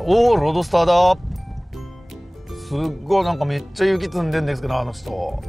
おおロードスターだ。すっごいなんかめっちゃ雪積んでんですけどあの人。ど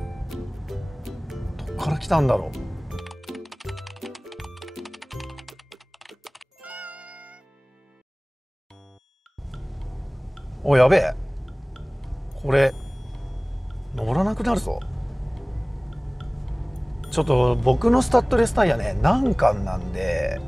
っから来たんだろう。おやべえ。これ登らなくなるぞ。ちょっと僕のスタッドレスタイヤね難関なんで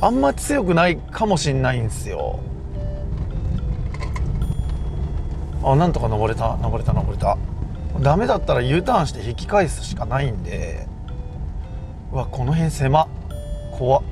あんま強くないかもしんないんですよ。あなんとか登れた登れた登れた。ダメだったら U ターンして引き返すしかないんで。うわこの辺狭怖っ。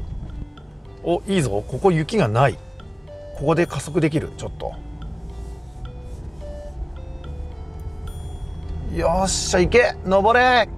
おいいぞ。ここ雪がない。ここで加速できる。ちょっと。よっしゃ行け。登れ。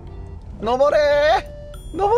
登れ。登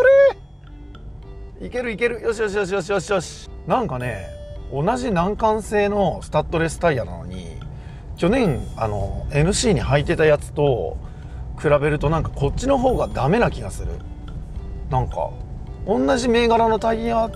れ。いけるいける。よしよしよしよしよしよし。なんかね同じ難関性のスタッドレスタイヤなのに去年あの NC に履いてたやつと比べるとなんかこっちの方がダメな気がする。なんか同じ銘柄のタイヤ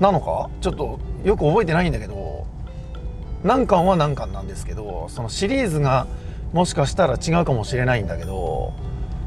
なのか？ちょっとよく覚えてないんだけど難関は難関なんですけどそのシリーズがもしかしたら違うかもしれないんだけど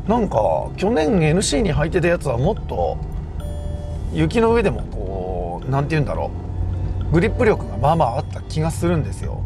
なんか去年 NC に履いてたやつはもっと雪の上でもこう何て言うんだろう。グリップ力がまあまああった気がするんですよ。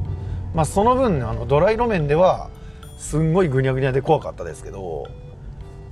まあ、その分あのドライ路面ではすんごいぐにゃぐにゃで怖かったですけど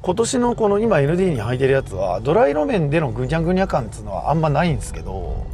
今年のこの今 ND に履いてるやつはドライ路面でのぐにゃぐにゃ感っていうのはあんまないんですけど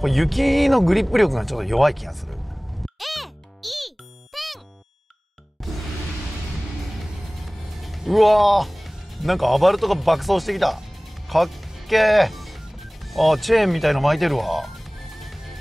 これ雪のグリップ力がちょっと弱い気がする。うわーなんかアバルトが爆走してきた。かっけー。あチェーンみたいの巻いてるわ。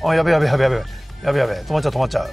あやべやべやべやべ。やべやべ。止まっちゃう止まっちゃう。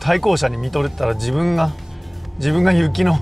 対向車に見とれたら自分が自分が雪の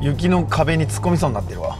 雪の壁に突っ込みそうになってるわ。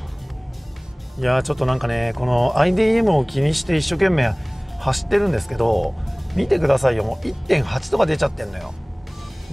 いやちょっとなんかねこの IDM を気にして一生懸命走ってるんですけど見てくださいよ。もう1.8とか出ちゃってんのよ。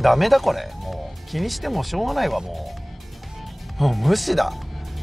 ダメだこれ。もう気にしてもしょうがないわもう。もう無視だ。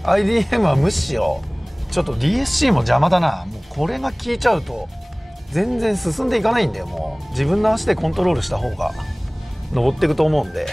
IDM は無視よ。ちょっと DSC も邪魔だな。もうこれが効いちゃうと全然進んでいかないんだよもう。自分の足でコントロールした方が。登っていくと思うんで。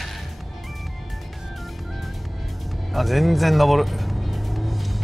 あ全然登る。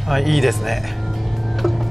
はいいいですね。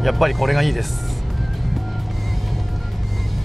やっぱりこれがいいです。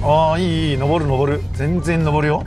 ああいいいい登る登る。全然登るよ。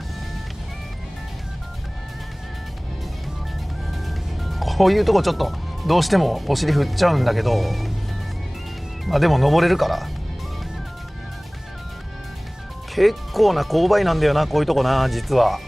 こういうとこちょっとどうしてもお尻振っちゃうんだけど。まあでも登れるから。結構な勾配なんだよなこういうとこな実は。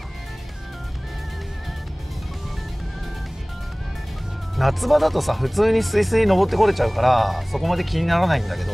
夏場だとさ普通にスイスイ登ってこれちゃうからそこまで気にならないんだけど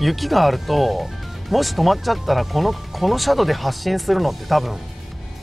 雪があるともし止まっちゃったらこのこのシャドウで発進するのって多分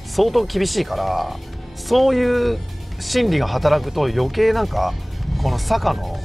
相当厳しいからそういう心理が働くと余計なんかこの坂の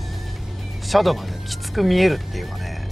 シャドウがねきつく見えるっていうかね。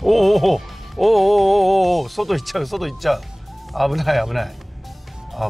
おおおおおおおお外行っちゃう外行っちゃう。危ない危ない。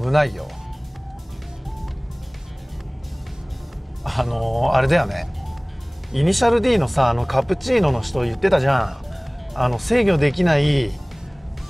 危ないよ。あのー、あれだよね。イニシャル D のさあのカプチーノの人言ってたじゃん。あの制御できない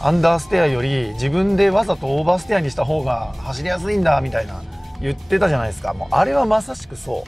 アンダーステアより自分でわざとオーバーステアにした方が走りやすいんだみたいな言ってたじゃないですか。もうあれはまさしくそ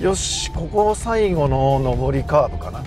う。よしここ最後の上りカーブかな。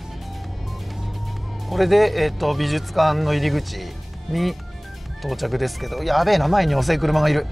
これで、えーと、美術館の入り口に到着ですけどやべえな前に遅い車がいる。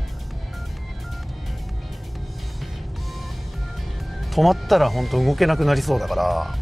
止まったら本当動けなくなりそうだから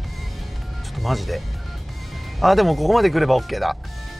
ちょっとマジで。あでもここまで来れば OK だ。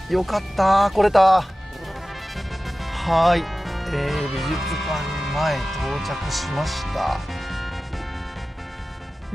よかった来れた。はい、えー、美術館前到着しました。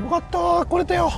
よかった来れたよ。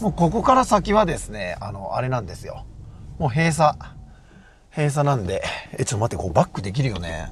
もうここから先はですねあのあれなんですよ。もう閉鎖。閉鎖なんで。えちょっと待ってこうバックできるよね。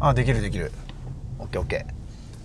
あできるできる。OKOK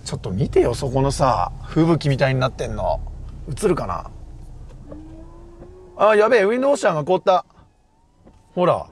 ちょっと見てよそこのさ吹雪みたいになってんの。映るかな？あやべえウィンドウオッシャーが凍った。ほら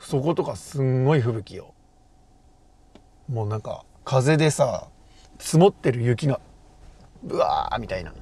そことかすんごい吹雪よ。もうなんか風でさ積もってる雪がブワーみたいな。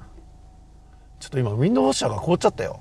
ちょっと今ウィンドウウォッシャーが凍っちゃったよ。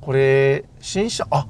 これ新車あ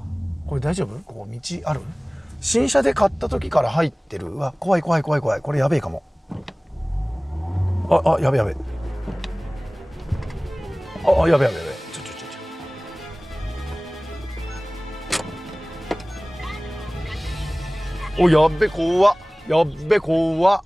これ大丈夫？ここ道ある？新車で買った時から入ってる。うわ怖い怖い怖い怖い。これやべえかも。ああやべやべ。ああやべやべやべ。ちょちょちょちょ。おやっべ怖っ。やっべ怖っ。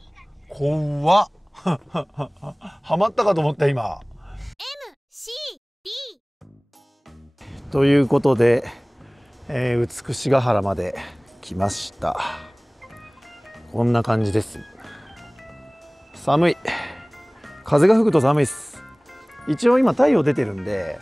怖っ。はまったかと思った今。MCB ということで、えー、美しが原まで来ました。こんな感じです。寒い。風が吹くと寒いです。一応今太陽出てるんで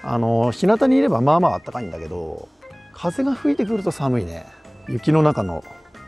あの日向にいればまあまあ暖かいんだけど風が吹いてくると寒いね。雪の中の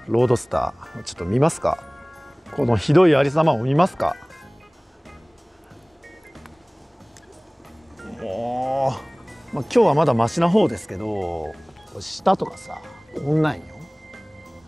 ロードスターちょっと見ますか。このひどいありさまを見ますか。おー。まあ、今日はまだマシな方ですけど下とかさこんなんよ。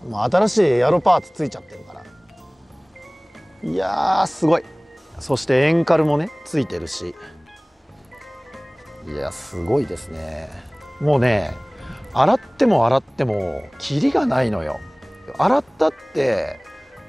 もう新しいエアロパーツついちゃってるから。いやすごい。そしてエンカルもねついてるし。いやすごいですね。もうね洗っても洗ってもキリがないのよ。洗ったって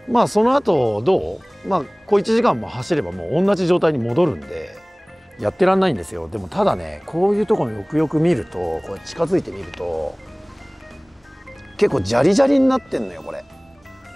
まあその後どう？まあ小1時間も走ればもう同じ状態に戻るんでやってらんないんですよ。でもただねこういうところよくよく見るとこれ近づいてみると結構ジャリジャリになってんのよこれ。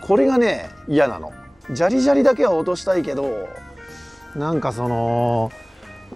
これがね嫌なの。ジャリジャリだけは落としたいけどなんかその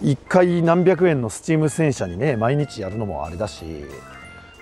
1回何百円のスチーム洗車にね毎日やるのもあれだし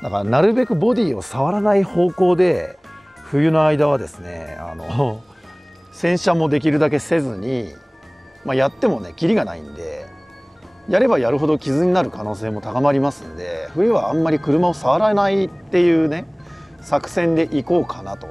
だからなるべくボディを触らない方向で冬の間はですねあの洗車もできるだけせずに、まあ、やってもねキリがないんでやればやるほど傷になる可能性も高まりますんで冬はあんまり車を触らないっていうね作戦でいこうかなと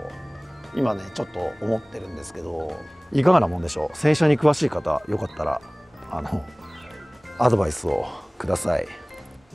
今ねちょっと思ってるんですけどいかがなもんでしょう？洗車に詳しい方よかったらあのアドバイスをください。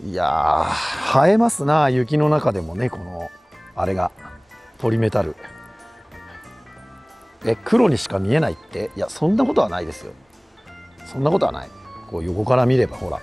いやー映えますな雪の中でもねこのあれがポリメタル。え黒にしか見えないって？いやそんなことはないですよ。そんなことはない。こう横から見ればほら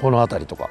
この辺りとか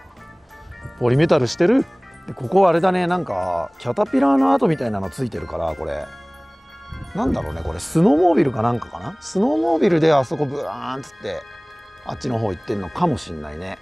ポリメタルしてるでここあれだねなんかキャタピラーの跡みたいなのついてるからこれ。なんだろうねこれ。スノーモービルかなんかかな？スノーモービルであそこブーンっつってあっちの方行ってんのかもしんないね。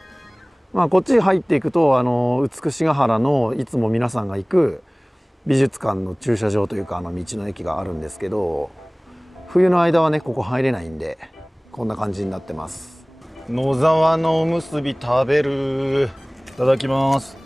まあこっち入っていくとあの美しが原のいつも皆さんが行く美術館の駐車場というかあの道の駅があるんですけど冬の間はねここ入れないんでこんな感じになってます。野沢のおむすび食べる。いただきます。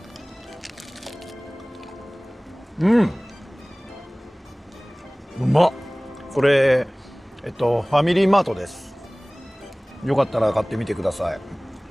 うん。うまこれえっとファミリーマートです。よかったら買ってみてください。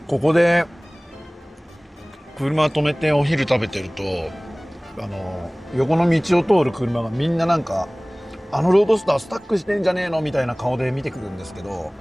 ここで車止めてお昼食べてるとあの横の道を通る車がみんななんかあのロードスタースタックしてんじゃねえのみたいな顔で見てくるんですけど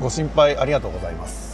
ご心配ありがとうございます。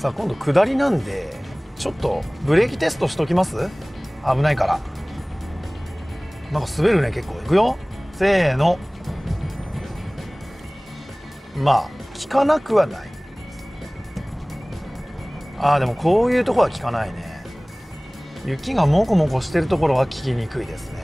さあ今度下りなんでちょっとブレーキテストしときます？危ないから。なんか滑るね結構。いくよ。せーの。まあ効かなくはない。あーでもこういうとこは効かないね。雪がモコモコしてるところは効きにくいですね。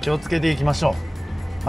気をつけていきましょ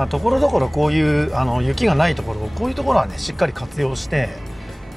う、ところどころこういうあの雪がないところこういうところはねしっかり活用して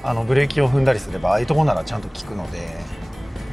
あのブレーキを踏んだりすればああいうところならちゃんと効くので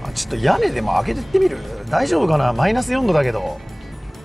あちょっと屋根でも開けてってみる？大丈夫かな？マイナス4度だけど。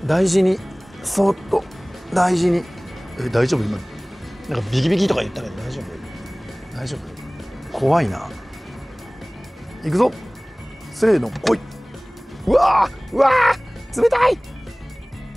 大事にそっと大事に。え大丈夫？今。なんかビキビキとか言ったけど大丈夫？大丈夫。怖いな。行くぞ。せーの来い。うわーうわー冷たい。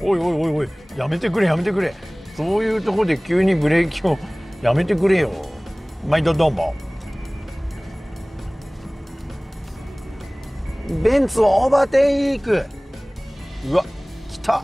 おいおいおいおいやめてくれやめてくれ。そういうところで急にブレーキをやめてくれよ毎度どうも。ベンツオーバーテイク。うわ来た。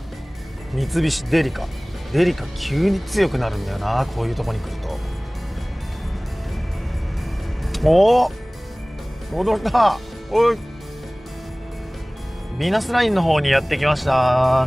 三菱デリカ。デリカ急に強くなるんだよなこういうとこに来ると。おお戻った。おい。ヴィーナスラインの方にやってきました。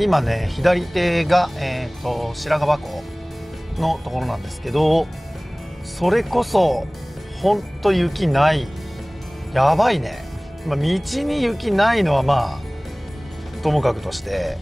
今ね左手が、えーと、白樺湖のところなんですけどそれこそほんと雪ない。やばいね、まあ、道に雪ないのはまあともかくとして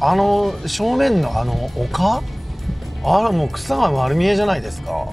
あの正面のあの丘？あらもう草が丸見えじゃないですか。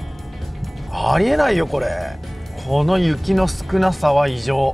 ありえないよこれ。この雪の少なさは異常。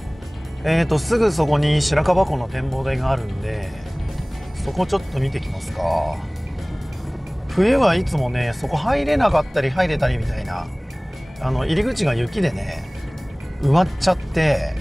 えーとすぐそこに白樺湖の展望台があるんでそこちょっと見てきますか。冬はいつもねそこ入れなかったり入れたりみたいなあの入り口が雪でね埋まっちゃって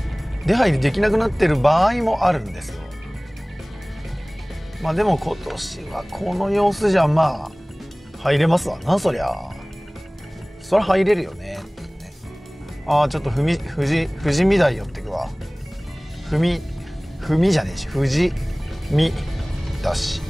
出入りできなくなってる場合もあるんですよ。まあでも今年はこの様子じゃまあ入れますわなそりゃ。そりゃ入れるよねああちょっと富士富士富士見台寄ってくわ。踏み踏みじゃねえし富士見だし。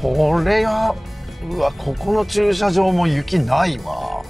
これはうわここの駐車場も雪ないわ。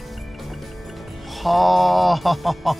はあ。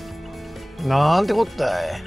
なんてこったい。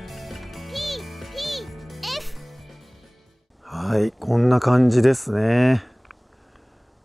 はいこんな感じですね。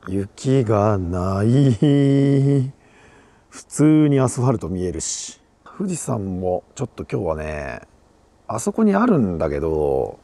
雪がない。普通にアスファルト見えるし。富士山もちょっと今日はねあそこにあるんだけど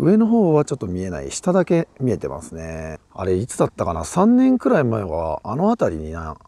上の方はちょっと見えない。下だけ見えてますね。あれいつだったかな？3年くらい前はあの辺りにな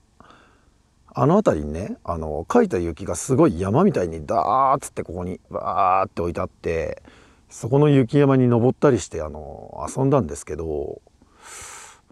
あの辺りにねあの描いた雪がすごい山みたいにダーッつってここにバーって置いてあってそこの雪山に登ったりしてあの遊んだんですけど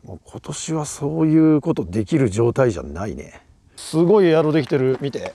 もう今年はそういうことできる状態じゃないね。すごいエアロできてる。見て。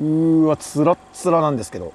うわつらっつらなんですけど。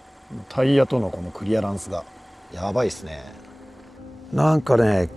タイヤとのこのクリアランスが。やばいっすね。なんかね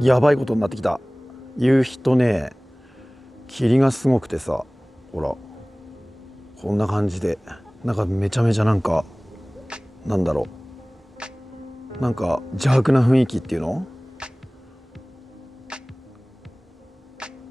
やばいことになってきた。夕日とね霧がすごくてさほらこんな感じで。なんかめちゃめちゃなんかなんだろう。なんか邪悪な雰囲気っていうの？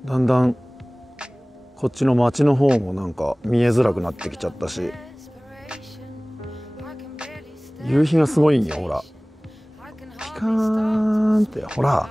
だんだんこっちの街の方もなんか見えづらくなってきちゃったし。夕日がすごいんよほら。ピカーンって。ほら。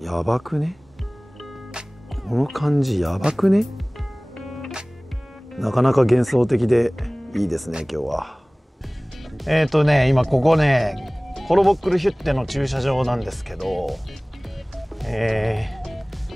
やばくね？この感じやばくね？なかなか幻想的でいいですね今日は。えっ、ー、とね今ここねコロボックルヒュッテの駐車場なんですけどえー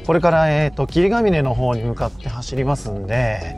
これから、えーと、霧ヶ峰の方に向かって走りますんで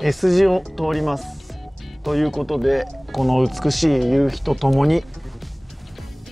S 字を通ります。ということでこの美しい夕日とともに、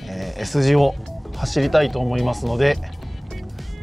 えー、S 字を走りたいと思いますので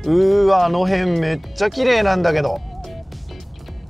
うーわあの辺めっちゃ綺麗なんだけど。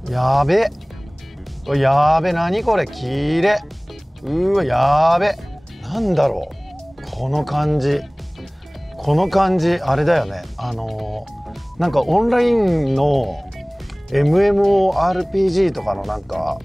やべ。やべ何これ？綺麗。うーわやべ。なんだろう。この感じ。この感じあれだよね。あのーなんかオンラインの MMORPG とかのなんか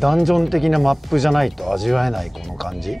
ダンジョン的なマップじゃないと味わえないこの感じ。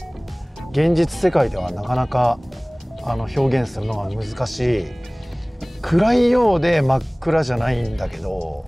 現実世界ではなかなかあの表現するのが難しい。暗いようで真っ暗じゃないんだけど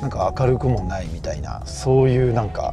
なんか明るくもないみたいなそういうなんか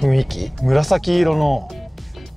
雰囲気。紫色の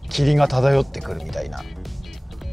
霧が漂ってくるみたいな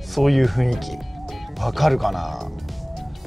そういう雰囲気。わかるかな？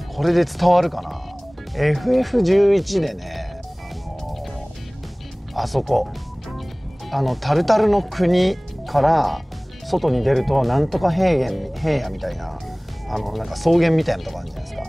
これで伝わるかな？FF11 でねあそこ。あのタルタルの国から外に出るとなんとか平原平野みたいなあのなんか草原みたいなとこあるじゃないですか。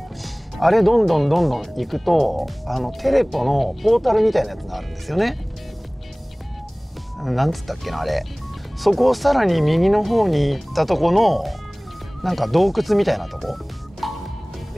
あれどんどんどんどん行くとあのテレポのポータルみたいなやつがあるんですよね。なんつったっけなあれ。そこをさらに右の方に行ったとこのなんか洞窟みたいなとこ。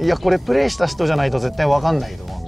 いやこれプレイした人じゃないと絶対分かんないと思う。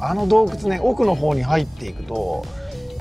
あの洞窟ね奥の方に入っていくと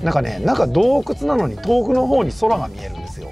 なんかね中洞窟なのに遠くの方に空が見えるんですよ。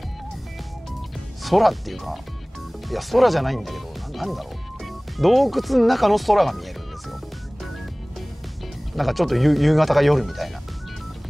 空っていうかいや空じゃないんだけど何だろう。洞窟の中の空が見えるんですよ。なんかちょっと夕方か夜みたいな。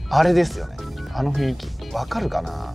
あれですよね。あの雰囲気。わかるかな？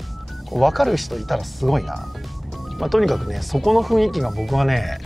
わかる人いたらすごいな、まあ、とにかくねそこの雰囲気が僕はね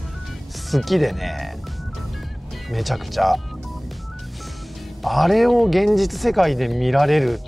好きでねめちゃくちゃ。あれを現実世界で見られる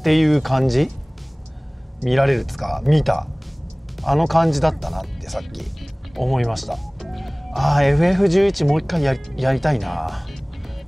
っていう感じ？見られるっつか見た。あの感じだったなってさっき思いました。ああ FF11 もう一回ややりたいな。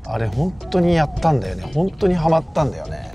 あれ本当にやったんだよね。本当にハマったんだよね。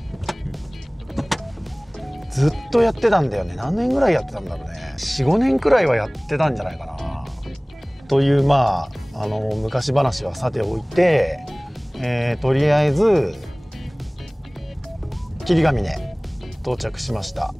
ずっとやってたんだよね。何年ぐらいやってたんだろうね。45年くらいはやってたんじゃないかな。というまああの昔話はさておいて、えー、とりあえず霧ヶ峰到着しました。